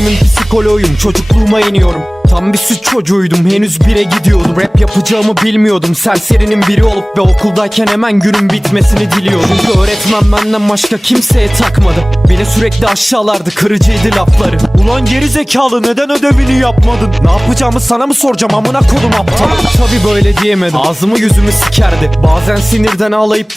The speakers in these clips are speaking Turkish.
dönemimin psikoloğuyum Çocukluğuma iniyorum Tam bir süt çocuğuydum henüz bire gidiyordum. Rap yapacağımı bilmiyordum Serserinin biri olup ve okuldayken hemen günün bitmesini diliyordum. Çünkü öğretmen benden başka kimseye takmadı. Beni sürekli aşağılardı kırıcıydı lafları. Ulan geri zekalı neden ödevini yapmadın? Ne yapacağımı sana mı soracağım? Amına kodum aptal. Tabi böyle diyemedim. Ağzımı yüzümü sikerdi. Bazen sinirden ağlayıp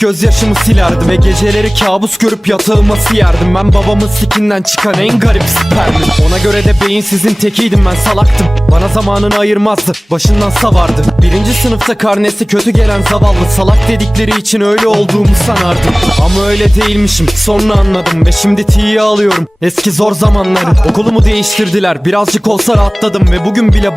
gözyaşımı silerdi Ve geceleri kabus görüp yatağıma siyerdim Ben babamın sikinden çıkan en garip spermim. Ona göre de beyinsizin tekiydim ben salaktım Bana zamanını ayırmazdı başından savardı. Birinci sınıfta karnesi kötü gelen zavallı Salak dedikleri için öyle olduğumu sanardım. Ama öyle değilmişim sonra anladım Ve şimdi tiye alıyorum. Eski zor zamanları Okulumu değiştirdiler birazcık olsa rahatladım Ve bugün bile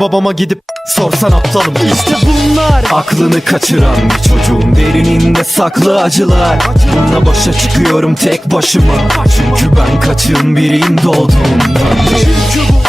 babama gidip sorsan aptalım. İşte bunlar. Aklını kaçıran bir çocuğun derininde saklı acılar. Bununla başa çıkıyorum tek başıma. Çünkü ben kaçığın biriyim doğduğumdan.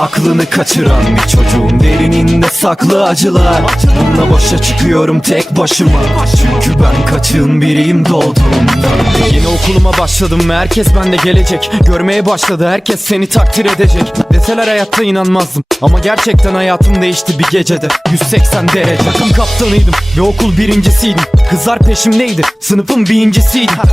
Aklını kaçıran bir çocuğun derininde saklı acılar. Bununla başa çıkıyorum tek başıma. Çünkü ben kaçığın biriyim doğduğumdan. Yeni okuluma başladım herkes bende gelecek. Görmeye başladı herkes seni takdir edecek. Deseler hayatta inanmazdım. Ama gerçekten hayatım değişti bir gecede 180 derece. Takım kaptanıydım ve okul birincisiydim. Kızlar peşimdeydi sınıfın birincisiydim.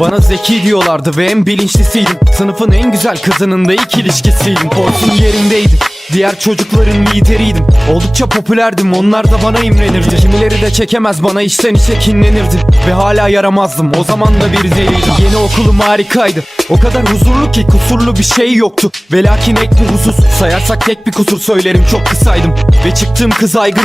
Bana zeki diyorlardı ve en bilinçlisiydim. Sınıfın en güzel kızının da ilk ilişkisiydim. Korsun yerindeydi Diğer çocukların lideriydim. Oldukça popülerdim. Onlar da bana imrenirdi. Kimileri de çekemez. Bana içten içe kinlenirdi. Ve hala yaramazdım. O zaman da bir deliydim. Yeni okulum harikaydı. O kadar huzurlu ki kusurlu bir şey yoktu. Ve lakin ek bir husus. Sayarsak tek bir kusur söylerim. Çok kısaydım. Ve çıktığım kız aygır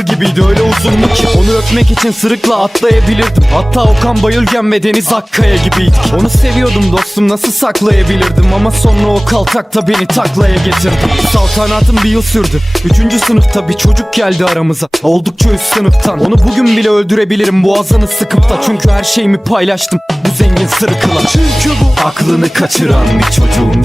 gibiydi. Öyle uzundu ki Onu öpmek için sırıkla atlayabilirdim. Hatta Okan Bayülgen ve Deniz Akkaya gibiydik. Onu seviyordum dostum. Nasıl saklayabilirdim? Ama sonra o kaltakta beni taklaya getirdi. Saltanatım bir yıl sürdü. Üçüncü sınıfta bir çocuk geldi aramıza. Oldukça üst sınıftan. Onu bugün bile öldürebilirim boğazını sıkıp da. Çünkü her şeyimi paylaştım. Bu zengin sırıkla Çünkü bu Aklını kaçıran bir çocuğun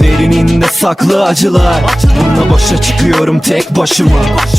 derininde saklı acılar. Bununla başa çıkıyorum tek başıma.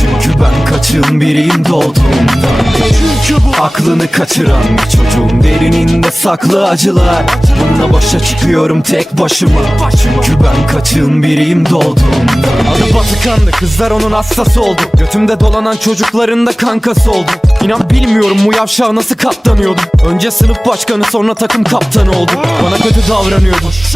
Çünkü ben kaçığın biriyim doğduğumdan. Çünkü bu Aklını kaçıran bir çocuğun derininde saklı acılar. Bununla başa çıkıyorum tek başıma. Çünkü ben kaçığın biriyim doğduğumdan. Adı Batıkan'dı kızlar onun hastası oldu. Götümde dolanan çocukların da kankası oldu. İnan bilmiyorum bu yavşağa nasıl katlanıyordum. Önce sınıf başkanı sonra takım kaptanı oldu. Bana kötü davranıyordu.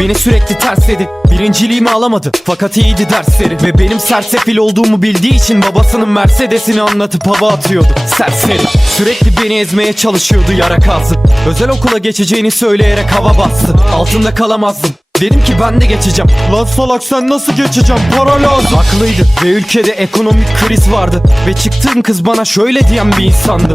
Beni sürekli tersledi Birinciliğimi alamadı fakat iyiydi dersleri. Ve benim sersefil olduğumu bildiği için Babasının Mercedes'ini anlatıp hava atıyordu. Serseri Sürekli beni ezmeye çalışıyordu yara kazdı Özel okula geçeceğini söyleyerek hava bastı. Altında kalamazdım Dedim ki ben de geçeceğim. Lan salak sen nasıl geçeceğim? Para lazım. Haklıydı ve ülkede ekonomik kriz vardı. Ve çıktığım kız bana şöyle diyen bir insandı.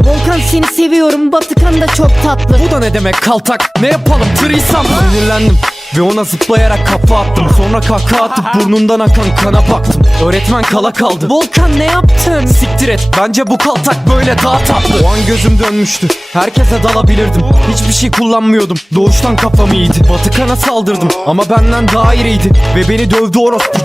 Volkan seni seviyorum. Batıkan da çok tatlı. Bu da ne demek kaltak? Ne yapalım? Trisam Sinirlendim ve ona zıplayarak kafa attım. Sonra kahkaha atıp burnundan akan kana baktım. Öğretmen kala kaldı. Volkan ne yaptın? Siktir et. Bence bu kaltak böyle daha tatlı. O an gözüm dönmüştü. Herkese dalabilirdim. Hiçbir şey kullanmıyordum. Doğuştan kafam iyiydi. Batıkan'a saldırdım. Ama benden daha iriydi Ve beni dövdü orospu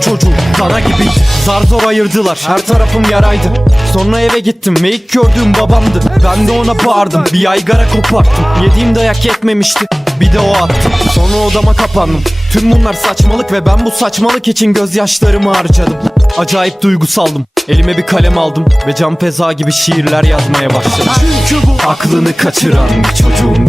çocuğu. Dana gibiydi. Zar zor ayırdılar. Her tarafım yaraydı. Sonra eve gittim. Ve ilk gördüğüm babamdı. Ben de ona bağırdım. Bir yaygara koparttım. Yediğim dayak yetmemişti bir de o attı. Sonra odama kapandım. Tüm bunlar saçmalık ve ben bu saçmalık için gözyaşlarımı harcadım. Acayip duygusaldım Elime bir kalem aldım ve cam feza gibi şiirler yazmaya başladım. Çünkü bu Aklını kaçıran bir çocuğun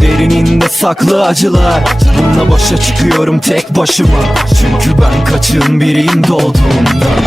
derininde saklı acılar. Bununla başa çıkıyorum tek başıma. Çünkü ben kaçığın biriyim doğduğumdan.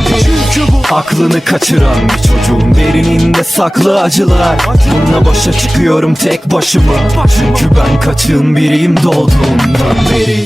Çünkü bu Aklını kaçıran bir çocuğun derininde saklı acılar. Bununla başa çıkıyorum tek başıma. Çünkü ben kaçığın biriyim doğduğumdan beri.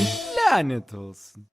Lanet olsun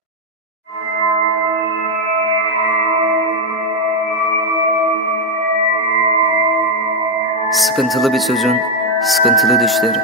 Sıkıntılı bir çocuğun sıkıntılı düşleri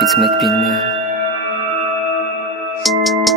bitmek bilmiyor.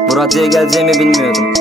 Bu raddeye geleceğimi bilmiyordum.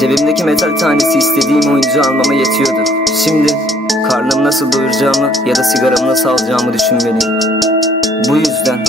Cebimdeki metal tanesi istediğim oyuncu almama yetiyordu. Şimdi karnımı nasıl doyuracağımı ya da sigaramı nasıl alacağımı düşünmeliyim. Bu yüzden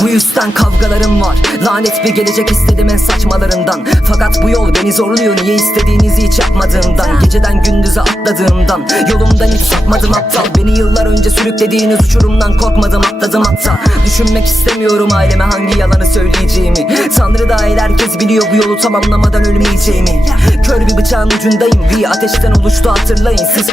Bu yüzden kavgalarım var. Lanet bir gelecek istedim en saçmalarından. Fakat bu yol beni zorluyor Niye istediğinizi hiç yapmadığımdan. Geceden gündüze atladığımdan. Yolumdan hiç sapmadım aptal. Beni yıllar önce sürüklediğiniz uçurumdan korkmadım atladım hatta. Düşünmek istemiyorum aileme hangi yalanı söyleyeceğimi. Tanrı dahil herkes biliyor bu yolu tamamlamadan ölmeyeceğimi. Kör bir bıçağın ucundayım Bir ateşten oluştu hatırlayın. Siz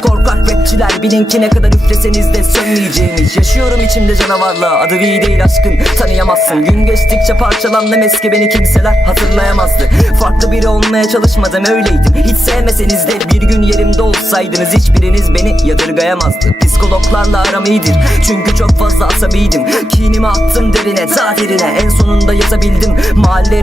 korkak rapçiler bilin ki ne kadar üfleseniz de sönmeyeceğimi. Yaşıyorum içimde canavarla adı V değil aşkın tanıyamazsın. Gün geçtikçe parçalandım eski beni kimseler hatırlayamazdı. Farklı biri olmaya çalışmadım öyleydim. Hiç sevmeseniz de bir gün yerimde olsaydınız Hiçbiriniz beni yadırgayamazdı Psikologlarla aram iyidir. Çünkü çok fazla asabiydim. Kinimi attım derine ta En sonunda yazabildim. Mahalle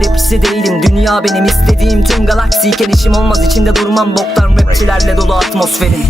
rapçisi değilim. Dünya benim istediğim tüm galaksiyken işim olmaz. İçinde durmam boktan rapçilerle dolu atmosferin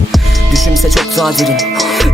Düşümse çok daha derin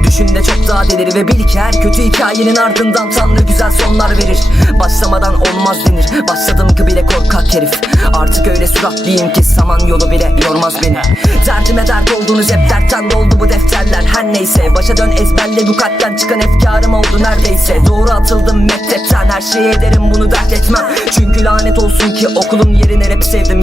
Düşünde çok daha delir ve bil ki her kötü hikayenin ardından Tanrı güzel sonlar verir. Başlamadan olmaz denir. Başladım ki bile korkak herif Artık öyle süratliyim ki saman yolu bile yormaz beni. Derdime dert oldunuz hep dertten doldu bu defterler. Her neyse başa dön ezberle bu kalpten çıkan efkarım oldu neredeyse. Doğru atıldım mektepten her şeye ederim bunu dert etmem. Çünkü lanet olsun ki okulun yerine rap sevdim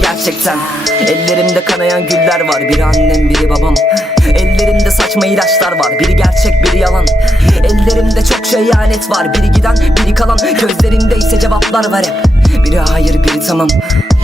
gerçekten. Ellerimde kanayan güller var biri annem biri babam. Ellerimde saçma ilaçlar var Biri gerçek biri yalan. Ellerimde çok şey ihanet var Biri giden biri kalan. Gözlerimde ise cevaplar var hep. Biri hayır tamam.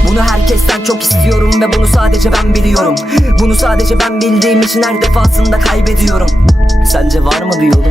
Bunu herkesten çok istiyorum Ve bunu sadece ben biliyorum. Bunu sadece ben bildiğim için her defasında kaybediyorum. Sence var mı bir yolu?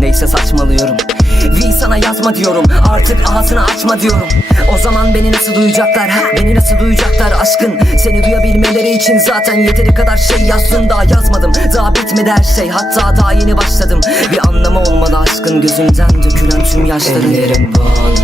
Neyse saçmalıyorum. V sana yazma diyorum. Artık ağzını açma diyorum. O zaman beni nasıl duyacaklar? Ha? Beni nasıl duyacaklar aşkın? Seni duyabilmeleri için zaten yeteri kadar şey yazdım Daha yazmadım. Daha bitmedi her şey. Hatta daha yeni başladım. Bir anlamı olmadı aşkın. Gözümden dökülen tüm yaşların Ellerim bağlı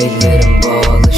Ellerim bağlı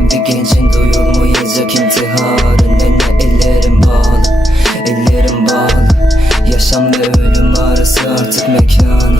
hem de gencin duyulmayacak intiharın Nene ellerim bağlı, ellerim bağlı. Yaşam ve ölüm arası artık mekanım.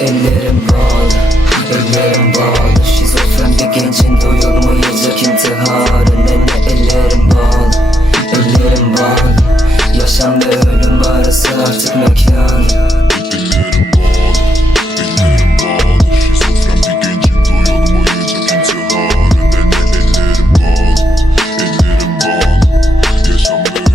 Ellerim bağlı, ellerim bağlı. Şizofren bir genç